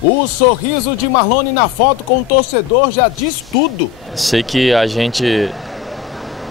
O sorriso de Marlone na foto com o torcedor já diz tudo. Sei que a gente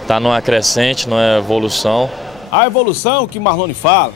está numa crescente, numa evolução. A evolução que Marlone fala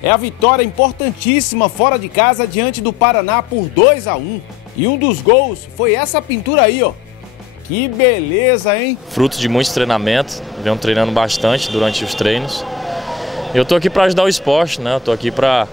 é a vitória importantíssima fora de casa diante do Paraná por 2 a 1. E um dos gols foi essa pintura aí, ó. Que beleza, hein? Fruto de muitos treinamentos, venho treinando bastante durante os treinos. Eu tô aqui para ajudar o esporte, né? Eu tô aqui para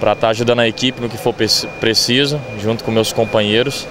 para estar tá ajudando a equipe no que for preciso, junto com meus companheiros.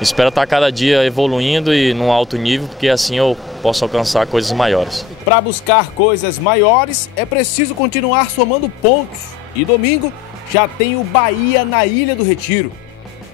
Espero estar tá cada dia evoluindo e num alto nível, porque assim eu posso alcançar coisas maiores. Para buscar coisas maiores, é preciso continuar somando pontos. E domingo já tem o Bahia na Ilha do Retiro.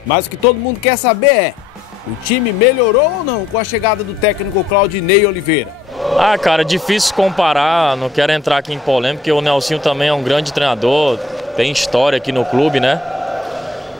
Mas o que todo mundo quer saber é: o time melhorou ou não com a chegada do técnico Claudinei Oliveira? Ah, cara, difícil comparar, não quero entrar aqui em polêmica, porque o Nelsinho também é um grande treinador, tem história aqui no clube, né?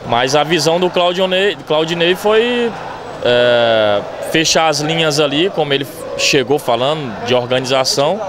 Mas a visão do Claudinei, foi é, fechar as linhas ali, como ele chegou falando, de organização.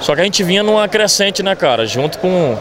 Só que a gente vinha numa crescente, né, cara? Junto com.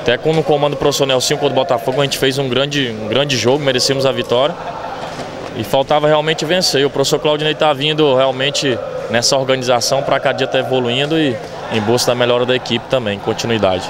Até com no comando do professor Nelson contra o Botafogo, a gente fez um grande, um grande jogo, merecemos a vitória. E faltava realmente vencer. O professor Claudinei está vindo realmente nessa organização para cada dia estar tá evoluindo e em busca da melhora da equipe também, continuidade.